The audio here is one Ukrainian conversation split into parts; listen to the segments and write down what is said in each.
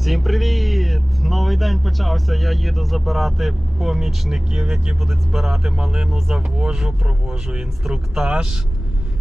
Всім привіт! Новий день почався. Я їду забирати помічників, які будуть збирати малину. Завожу, провожу інструктаж.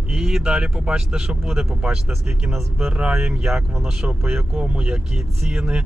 І далі побачите, що буде. Побачите, скільки нас збираємо, як воно, що по якому, які ціни.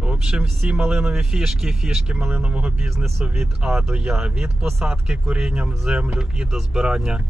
В общем, всі малинові фішки, фішки малинового бізнесу від А до Я. Від посадки корінням в землю і до збирання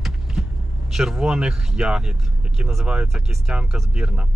червоних ягід, які називаються кістянка збірна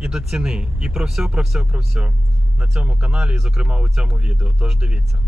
і до ціни. І про все, про все, про все на цьому каналі, і зокрема у цьому відео. Тож дивіться.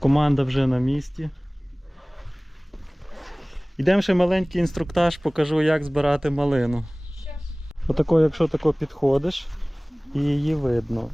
Команда вже на місці. Йдемо ще маленький інструктаж, покажу, як збирати малину. Отако, якщо тако підходиш, і її видно.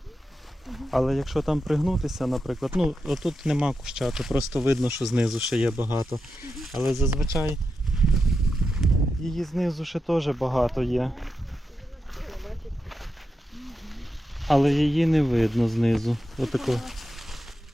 Але якщо там пригнутися, наприклад, ну отут нема куща, то просто видно, що знизу ще є багато. Але зазвичай її знизу ще теж багато є. Але її не видно знизу. Отако.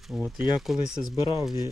От, я колись збирав і,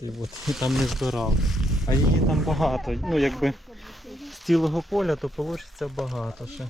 і, от, там не збирав. А її там багато. Ну, якби з цілого поля, то вийде багато ще.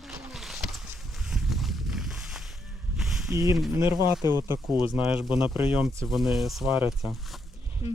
І не рвати отаку, знаєш, бо на прийомці вони сваряться.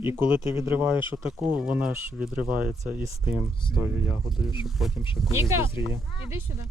І коли ти відриваєш отаку, вона ж відривається і з тим, з тою ягодою, щоб потім ще колись Ніка. дозріє. Іди сюди.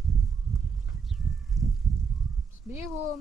Бігом.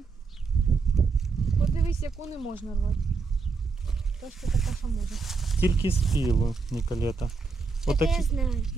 Подивись, яку не можна рвати. То що така що може. Тільки спіло, Ніколета. Отакі,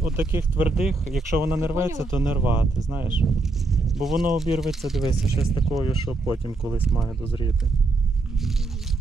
отаких твердих, якщо вона не рветься, то не рвати, знаєш. Бо воно обірветься, дивися, ще з такою, що потім колись має дозріти.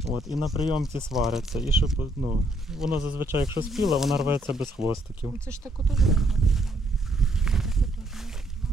От, і на прийомці свариться. І щоб, ну, воно зазвичай, якщо спіла, вона рветься без хвостиків. Ну, Це ж.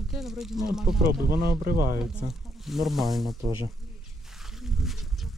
Один вроді Ну, от попробуй, вона обривається. Нормально теж.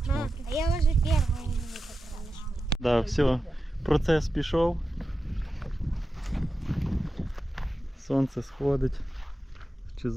А я не потрошу. Да, все, процес пішов. Сонце сходить. Чи...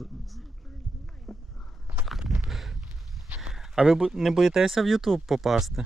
А ви не боїтеся в YouTube попасти?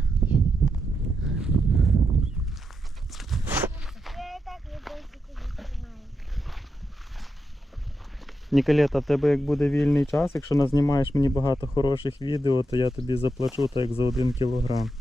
Ніколета, в тебе як буде вільний час, якщо назнімаєш мені багато хороших відео, то я тобі заплачу так як за один кілограм.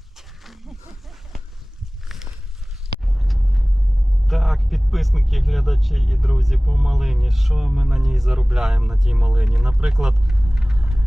Так, підписники, глядачі і друзі по малині. Що ми на ній заробляємо на тій малині? Наприклад,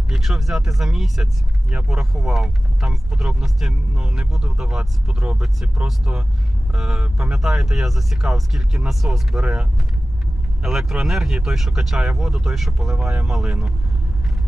якщо взяти за місяць, я порахував, там в подробності ну, не буду вдаватися в подробиці. Просто е, пам'ятаєте, я засікав, скільки насос бере електроенергії, той, що качає воду, той, що поливає малину.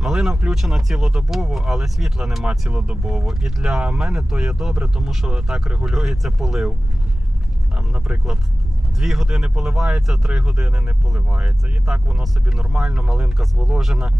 Малина включена цілодобово, але світла нема цілодобово. І для мене то є добре, тому що так регулюється полив. Там, наприклад, 2 години поливається, 3 години не поливається. І так воно собі нормально, малинка зволожена.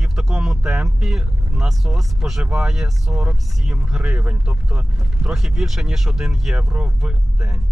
І в такому темпі насос споживає 47 гривень, тобто трохи більше, ніж 1 євро в день.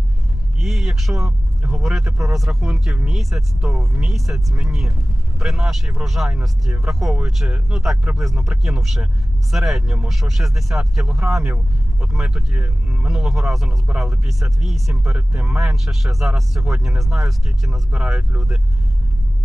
І якщо говорити про розрахунки в місяць, то в місяць мені при нашій врожайності, враховуючи, ну так приблизно прикинувши в середньому, що 60 кілограмів, от ми тоді минулого разу назбирали 58, перед тим менше ще. Зараз сьогодні не знаю скільки назбирають люди.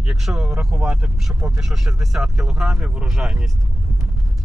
Якщо рахувати, що поки що 60 кілограмів врожайність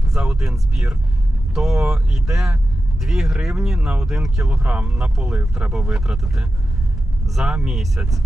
за один збір, то йде 2 гривні на 1 кілограм на полив треба витратити за місяць.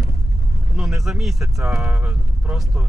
Ну не за місяць, а просто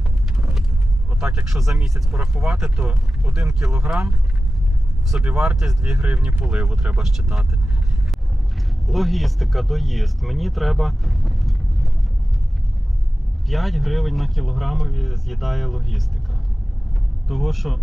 отак, якщо за місяць порахувати, то 1 кілограм в собівартість 2 гривні поливу треба щитати. Логістика, доїзд. Мені треба 5 гривень на кілограмові з'їдає логістика. Того що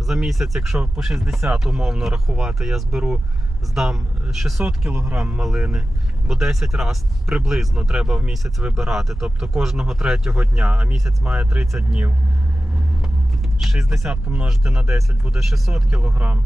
за місяць, якщо по 60 умовно рахувати, я зберу, здам 600 кг малини, бо 10 разів приблизно треба в місяць вибирати, тобто кожного третього дня, а місяць має 30 днів. 60 помножити на 10 буде 600 кг.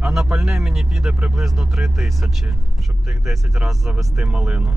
А на пальне мені піде приблизно 3000, щоб тих 10 разів завести малину.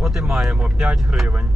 От і маємо 5 гривень.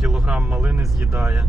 Кілограм малини з'їдає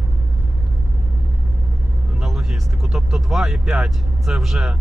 на логістику. Тобто 2,5 це вже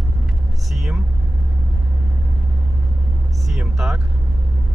7. 7, так.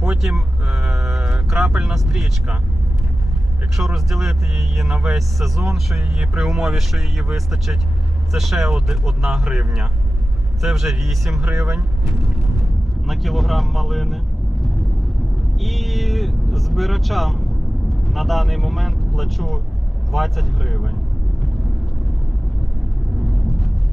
Потім е, крапельна стрічка. Якщо розділити її на весь сезон, що її при умові, що її вистачить, це ще оди- одна гривня. Це вже 8 гривень на кілограм малини. І збирачам на даний момент плачу 20 гривень.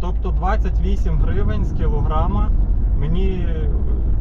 Тобто 28 гривень з кілограма мені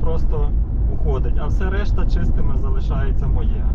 просто уходить, а все решта чистими залишається моє.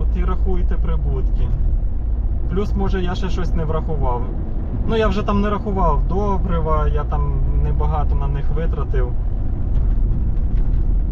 От і рахуйте прибутки. Плюс, може, я ще щось не врахував. Ну, я вже там не рахував добрива, я там небагато на них витратив.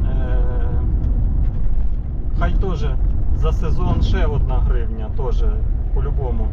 Е, Хай теж за сезон ще одна гривня, теж по-любому.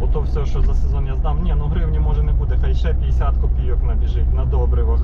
Ото все, що за сезон я здам. Ні, ну гривні може не буде, хай ще 50 копійок набіжить на добривах.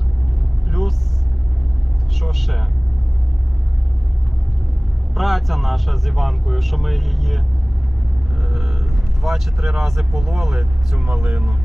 Плюс, що ще? Праця наша з Іванкою, що ми її е, два чи три рази пололи цю малину.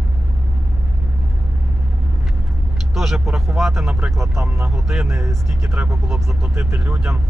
Теж порахувати, наприклад, там на години, скільки треба було б заплатити людям,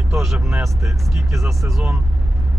і теж внести, скільки за сезон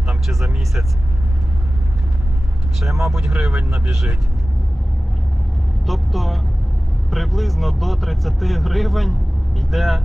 там, чи за місяць. Ще, мабуть, гривень набіжить. Тобто приблизно до 30 гривень йде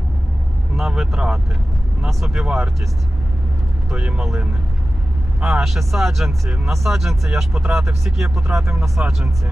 на витрати, на собівартість тої малини. А, ще саджанці. На саджанці я ж потратив, скільки я потратив на саджанці?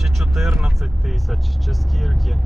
Чи 14 тисяч, чи скільки.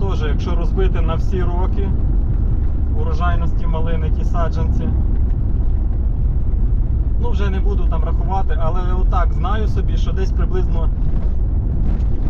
Теж, якщо розбити на всі роки урожайності малини ті саджанці. Ну, вже не буду там рахувати, але отак знаю собі, що десь приблизно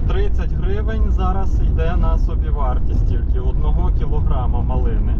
30 гривень зараз йде на собівартість тільки одного кілограма малини.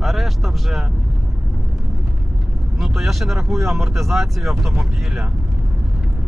А решта вже. Ну то я ще не рахую амортизацію автомобіля,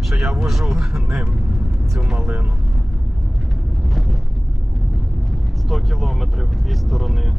що я вожу ним цю малину. 100 кілометрів в дві сторони.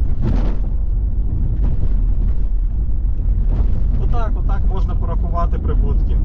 Отак, отак можна порахувати прибутки.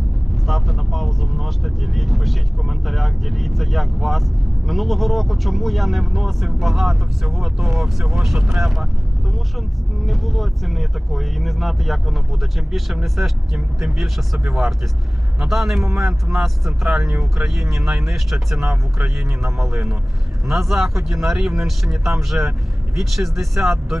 Ставте на паузу, множте, діліть, пишіть в коментарях, діліться, як вас. Минулого року чому я не вносив багато всього того, всього, що треба. Тому що не було ціни такої і не знати, як воно буде. Чим більше внесеш, тим, тим більше собівартість. На даний момент в нас в центральній Україні найнижча ціна в Україні на малину. На заході, на Рівненщині, там вже від 60 до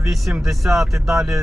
80 і далі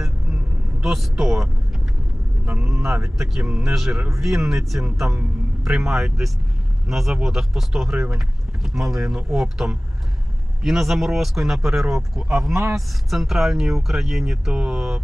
до 100 навіть таким не жир. В Вінниці там приймають десь на заводах по 100 гривень малину оптом. І на заморозку, і на переробку. А в нас в центральній Україні то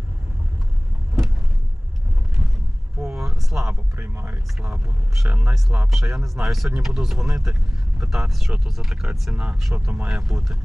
по слабо приймають, слабо. Ще найслабше. Я не знаю. Сьогодні буду дзвонити, питати, що то за така ціна, що то має бути.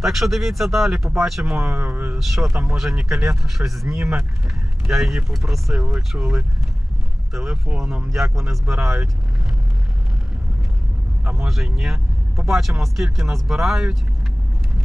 Так що дивіться далі, побачимо, що там може Ніколета щось зніме. Я її попросив, ви чули телефоном, як вони збирають. А може й ні. Побачимо, скільки назбирають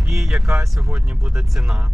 і яка сьогодні буде ціна.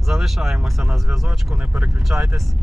Залишаємося на зв'язочку, не переключайтесь.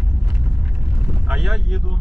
А я їду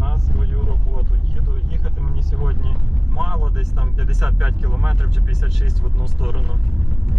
на свою роботу. Їду. Їхати мені сьогодні мало, десь там 55 кілометрів чи 56 в одну сторону.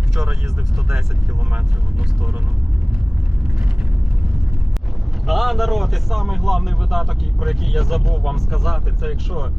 Вчора їздив 110 кілометрів в одну сторону. А, народ, і самий головний видаток, про який я забув вам сказати, це якщо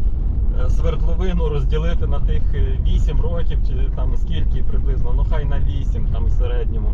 е, свердловину розділити на тих е, 8 років, чи там скільки приблизно, ну хай на 8 там в середньому.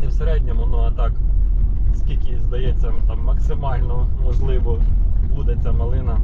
Не в середньому, ну а так, скільки здається, там максимально можливо буде ця малина.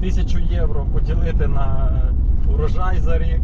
Тисячу євро поділити на урожай за рік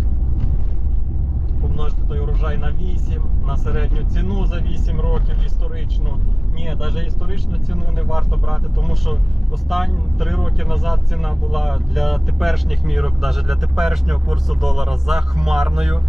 помножити той урожай на 8, на середню ціну за 8 років історичну. Ні, навіть історичну ціну не варто брати, тому що останні 3 роки назад ціна була для теперішніх мірок, навіть для теперішнього курсу долара захмарною.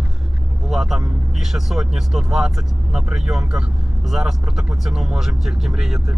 Була там більше сотні, 120 на прийомках. Зараз про таку ціну можемо тільки мріяти.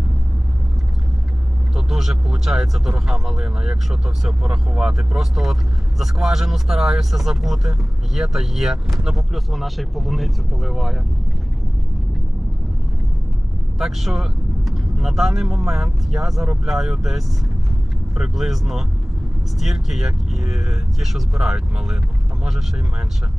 То дуже виходить дорога малина, якщо то все порахувати. Просто от за скважину стараюся забути. Є та є. Ну бо плюс вона ще й полуницю поливає. Так що на даний момент я заробляю десь приблизно стільки, як і ті, що збирають малину, а може ще й менше.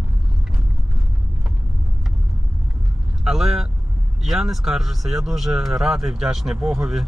Але я не скаржуся, я дуже радий, вдячний Богові,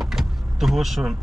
того, що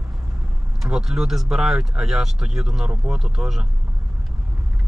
от люди збирають, а я ж то їду на роботу теж.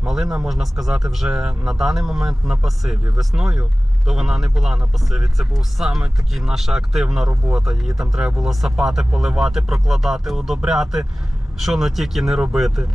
Малина, можна сказати, вже на даний момент на пасиві. Весною то вона не була на пасиві. Це був саме такий наша активна робота. Її там треба було сапати, поливати, прокладати, удобряти, що не тільки не робити.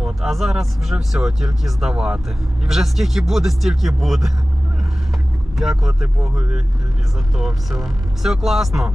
От, а зараз вже все, тільки здавати. І вже скільки буде, стільки буде. Дякувати Богові за то все. Все класно.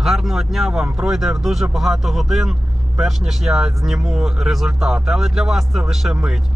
Гарного дня вам. Пройде дуже багато годин, перш ніж я зніму результати. Але для вас це лише мить.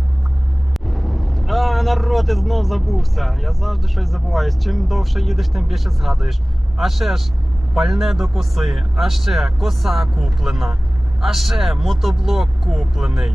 А, народ, я знов забувся. Я завжди щось забуваюсь. Чим довше їдеш, тим більше згадуєш. А ще ж пальне до коси, а ще коса куплена, а ще мотоблок куплений,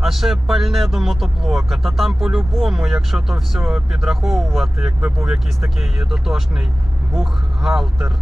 а ще пальне до мотоблока. Та там по-любому, якщо то все підраховувати, якби був якийсь такий дотошний бухгалтер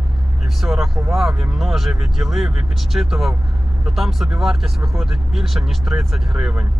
і все рахував, і множив, і ділив, і підсчитував, то там собівартість виходить більше, ніж 30 гривень.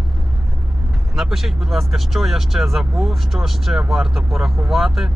Напишіть, будь ласка, що я ще забув, що ще варто порахувати,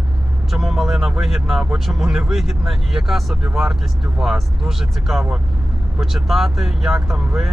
чому малина вигідна або чому не вигідна, і яка собі вартість у вас. Дуже цікаво почитати, як там ви,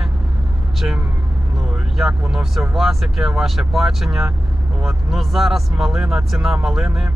чим, ну, як воно все у вас, яке ваше бачення. От. Ну, зараз малина, ціна малини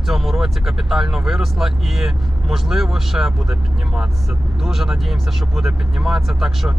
в цьому році капітально виросла і, можливо, ще буде підніматися. Дуже надіємося, що буде підніматися. Так що е,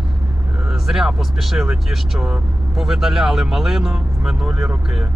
зря поспішили ті, що повидаляли малину в минулі роки.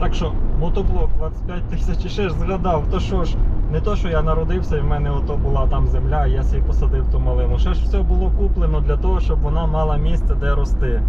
Так що, мотоблок 25 тисяч ще ж згадав, то що ж, не то, що я народився і в мене ото була там земля, і я собі посадив ту малину. Ще ж все було куплено для того, щоб вона мала місце, де рости.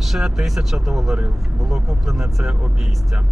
Ще тисяча доларів було куплене це обійстя.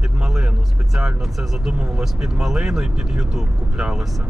Під малину. Спеціально це задумувалось під малину і під YouTube куплялося.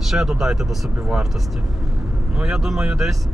Ще додайте до собівартості. Ну, я думаю, десь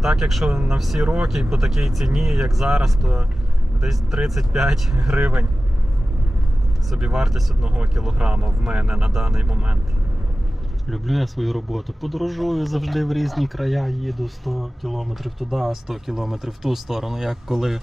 так, якщо на всі роки по такій ціні, як зараз, то десь 35 гривень собівартість одного кілограма в мене на даний момент. Люблю я свою роботу. Подорожую завжди в різні края, їду 100 кілометрів туди, 100 кілометрів в ту сторону, як коли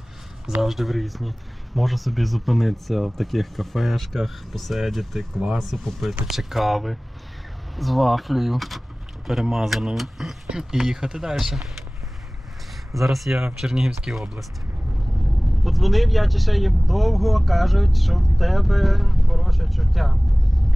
завжди в різні. Можу собі зупинитися в таких кафешках, посидіти, квасу попити чи кави з вафлею перемазаною і їхати далі. Зараз я в Чернігівській області. Подзвонив я чи ще їм довго, кажуть, що в тебе хороше чуття.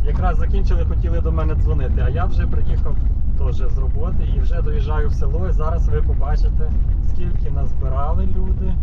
Якраз закінчили, хотіли до мене дзвонити, а я вже приїхав теж з роботи і вже доїжджаю в село. І зараз ви побачите, скільки назбирали люди,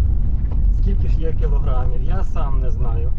скільки ж є кілограмів. Я сам не знаю.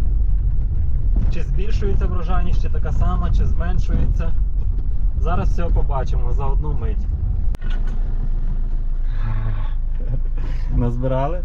Чи збільшується врожайність, чи така сама, чи зменшується. Зараз все побачимо за одну мить. Назбирали?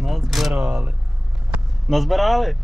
Назбирали. Назбирали?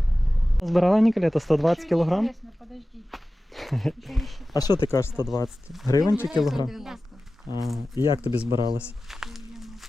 Назбирали Ніколета 120 кілограм? А що ти кажеш 120? Гривень чи кілограм? А, і як тобі збиралось?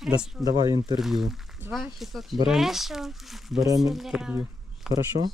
Дас- давай інтерв'ю. 2 600 Беремо Хорошо. берем інтерв'ю. Хорошо?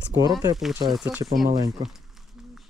Скоро в тебе виходить чи помаленьку?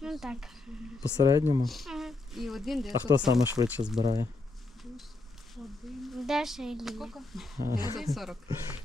Ну так. По середньому? І один А хто саме швидше збирає? Даша и Лили. Сколько? А, 940.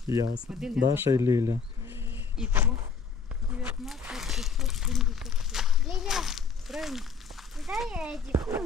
ясно. Один Даша і Ліля. І того. Лиля, Правильно? дай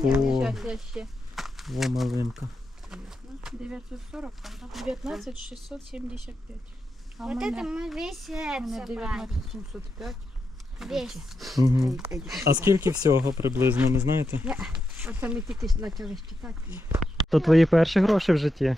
я О, я ще. во малинка. 940, там, да? 19 675. А Вот в это мене, мы весь в это мене собрали. 19 705. Весь. Угу. А скільки всього приблизно, не знаєте? Оце ми тільки ж почали читати. То твої перші гроші в житті.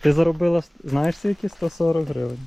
Ти заробила, знаєш скільки? 140 гривень.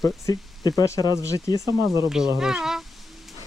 П- сі- Ти перший раз в житті сама заробила гроші? Ага.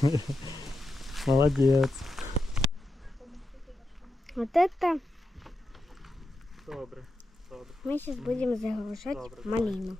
Молодець. Вот это Добре, добре. мы сейчас будем загружать Добре, малину.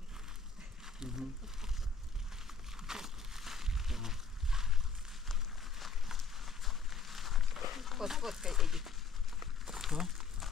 От, фоткай, Едік. Що?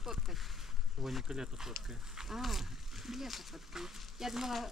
Фоткай. Ой, Ніколета фоткає. А, я фоткаю. Я думала,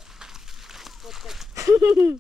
фоткай.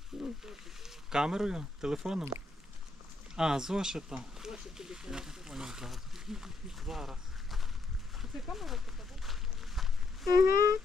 Камерою? Телефоном? А, зошита. Ось тобі. Зараз. Це камера така, так? Угу.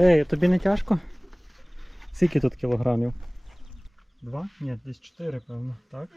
Ей, тобі не тяжко? Скільки тут кілограмів? Два? Ні, десь чотири, певно, так?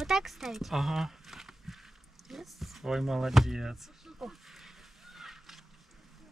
Отак ставить. Ага. Yes. Ой, молодець.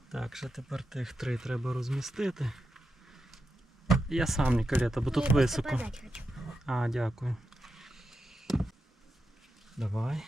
Так, ще тепер тих три треба розмістити. Я сам Ніколета, бо тут високо. А, дякую. Давай.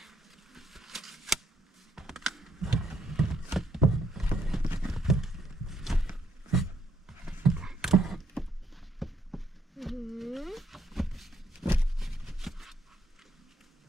Угу.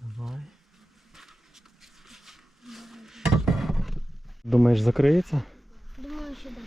Давай. Думаєш, закриється? Думаю, що да.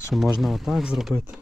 Що можна отак зробити?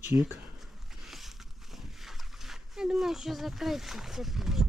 Чік. Я думаю, що закриться, це точно.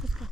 Пускай.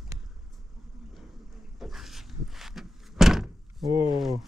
О,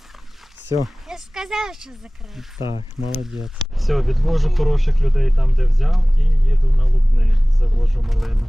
все. Я ж сказала, що закриться. Так, молодець. Все, відвожу хороших людей там, де взяв, і їду на Лубни. Завожу малину.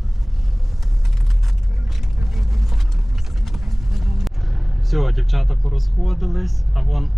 Все, дівчата порозходились, а вон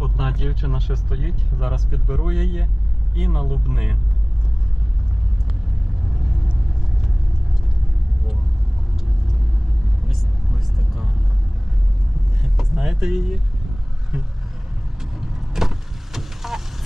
одна дівчина ще стоїть. Зараз підберу її і на Лубни. О. Ось, ось така. Знаєте її?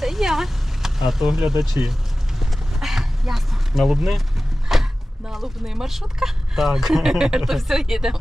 Це я. А то глядачі. Ясно. На Лубни? На лубний маршрутка. Так. То все їдемо.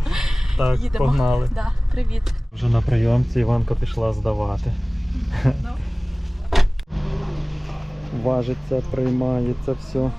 Так, Їдемо. погнали. Да, привіт. Вже на прийомці Іванка пішла здавати. Ну. Важиться, приймається все.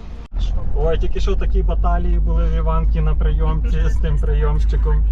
Ой, тільки що такі баталії були в Іванки на прийомці з тим прийомщиком.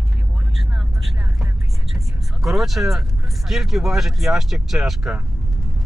Коротше, скільки важить ящик чешка?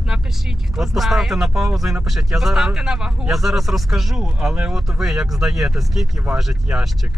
Напишіть, хто От знає. поставте на паузу і напишіть. Я Поставте зараз, на вагу. я зараз розкажу, але от ви як здаєте, скільки важить ящик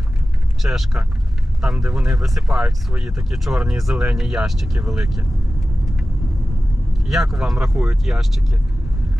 чешка? Там, де вони висипають свої такі чорні зелені ящики великі. Як вам рахують ящики?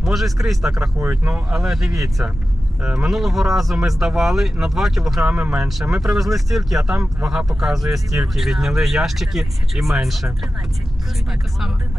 Може і скрізь так рахують, ну але дивіться. е, Минулого разу ми здавали на 2 кг менше. Ми привезли стільки, а там вага показує стільки. Відняли ящики і менше.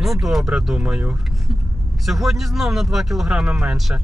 Ну добре, думаю. Сьогодні знов на 2 кг менше.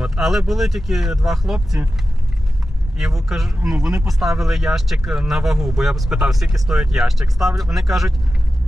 От, але були тільки два хлопці. І кажу, ну, вони поставили ящик на вагу, бо я б спитав, скільки стоїть ящик. Ставлю, вони кажуть,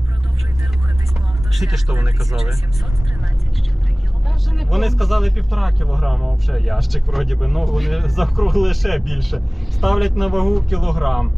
Продовжуйте рухатись по автошляху Скільки ж то вони казали? 1713 ще 3 кілометри. Я вже не вони сказали півтора кілограма взагалі ящик, вроді би, ну вони заокруглили ще більше. Ставлять на вагу кілограм.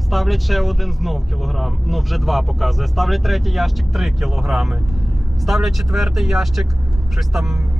Ставлять ще один знов кілограм. Ну вже два показує. Ставлять третій ящик 3 кілограми. Ставлять четвертий ящик, щось там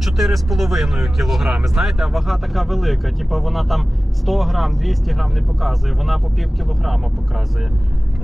4,5 кілограми. Знаєте, а вага така велика. Типу вона там 100 грам, 200 грам не показує, вона по пів кілограма показує.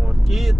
От. І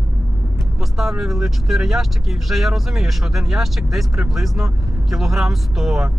поставили 4 ящики, і вже я розумію, що один ящик десь приблизно кілограм 100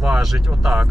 важить. Отак.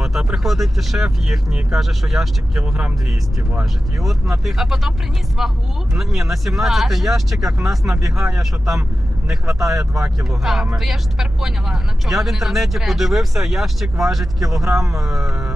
От, а приходить шеф їхній і каже, що ящик кілограм 200 важить. І от на тих А потім приніс вагу. Ну, ні, на 17 Важить. ящиках в нас набігає, що там не вистачає 2 Так, кілограми. то я ж тепер поняла, на чому Я в вони інтернеті нас подивився, ящик важить кілограм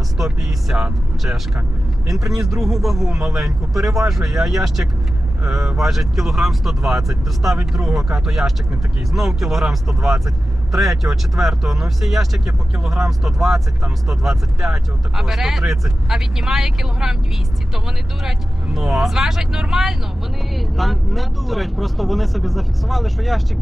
е, 150 чешка. Він приніс другу вагу маленьку, переважує, а ящик е, важить кілограм 120. Доставить другого, каже, то ящик не такий, знову кілограм 120. Третього, четвертого, ну всі ящики по кілограм 120, там 125, А отакого, бере- 130. А віднімає кілограм 200, то вони дурять. Ну, а- Зважать нормально, вони Там на- не на дурять, тому. просто вони собі зафіксували, що ящик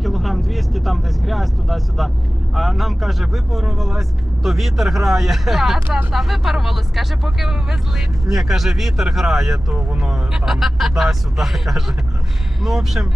кілограм 200, там десь грязь туди-сюди. А нам каже, випарувалась, то вітер грає. Так, так, так, випарувалось, каже, поки ви везли. Ні, каже, вітер грає, то воно там туди-сюди каже. Ну, в общем,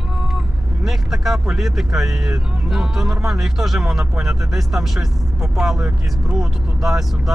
них така політика, і Ну, ну, да. то нормально, їх теж можна поняти. Десь там щось попало, якийсь бруд туди-сюди.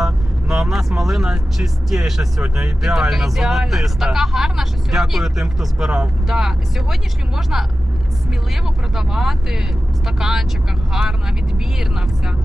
Ну а в нас малина чистіша сьогодні, ідеальна, золотиста. така гарна, що сьогодні Дякую тим, хто збирав. Да, сьогоднішню можна сміливо продавати в стаканчиках, гарна, відбірна вся.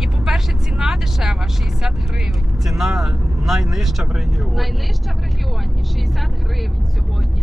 І, по-перше, ціна дешева 60 гривень. Ціна найнижча в регіоні. Найнижча в регіоні 60 гривень сьогодні.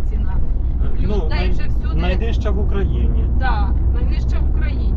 Ну, людей най- вже всюди- найнижча в Україні. Так, найнижча в Україні.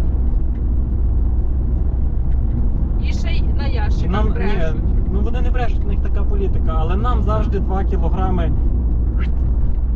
І ще й на ящиках Нам, ні, ну вони не брешуть, у них така політика, але нам завжди 2 кілограми.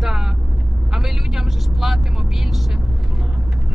Да. А ми людям же ж платимо більше.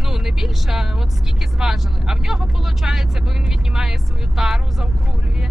Ну, не більше, а от скільки зважили. А в нього виходить, бо він віднімає свою тару, заокруглює.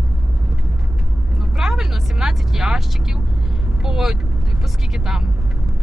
Ну правильно, 17 ящиків по, по скільки там?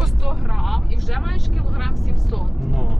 По 100 грам і вже маєш кілограм 700. Ну,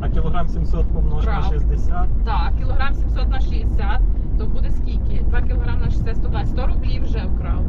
а кілограм 700 помножити на 60. Так, кілограм 700 на 60, то буде скільки? 2 кілограм на 60, 120, 100 рублів вже вкрав.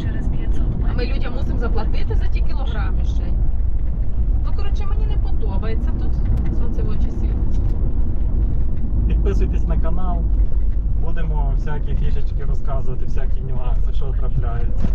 Через 500 А ми людям мусимо заплатити за ті кілограми ще. Ну, коротше, мені не подобається тут. Сонце в очі світить. Підписуйтесь на канал. Будемо всякі фішечки розказувати, всякі нюанси, що трапляється.